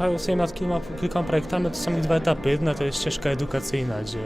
pracujemy nad kilkoma, kilkoma projektami, to są dwa etapy. Jedna to jest ścieżka edukacyjna, gdzie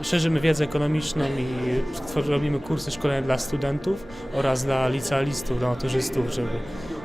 y, szerzymy wiedzę ekonomiczną i robimy kursy szkolenia dla studentów oraz dla licealistów, dla maturzystów, żeby,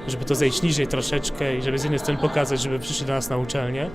żeby to zejść niżej troszeczkę i żeby z jednej strony pokazać, żeby przyszli do nas na uczelnię,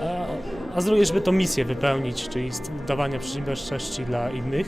a, a z drugiej, żeby tą misję wypełnić, czyli dawania przedsiębiorczości dla innych.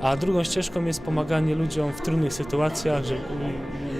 A drugą ścieżką jest pomaganie ludziom w trudnych sytuacjach że,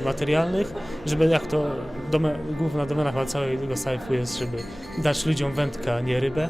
materialnych, żeby jak to dome, główna domena chyba całego sajfu jest, żeby dać ludziom wędkę, a nie rybę.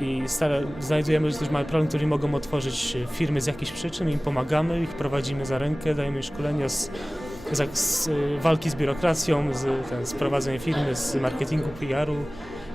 I stara, znajdujemy ludzi, którzy mają problem, którzy mogą otworzyć firmy z jakichś przyczyn, im pomagamy, ich prowadzimy za rękę, dajemy szkolenia z, z, z y, walki z biurokracją, z, ten, z firmy, z marketingu, PR-u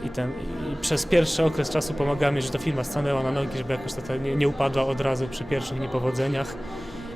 i, ten, i przez pierwszy okres czasu pomagamy, żeby ta firma stanęła na nogi, żeby jakoś ta, nie, nie upadła od razu przy pierwszych niepowodzeniach.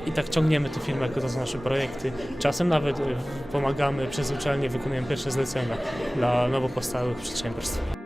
I tak ciągniemy tę firmę, jako to są nasze projekty. Czasem nawet y, pomagamy przez uczelnię, wykonujemy pierwsze zlecenia dla nowo powstałych przedsiębiorstw.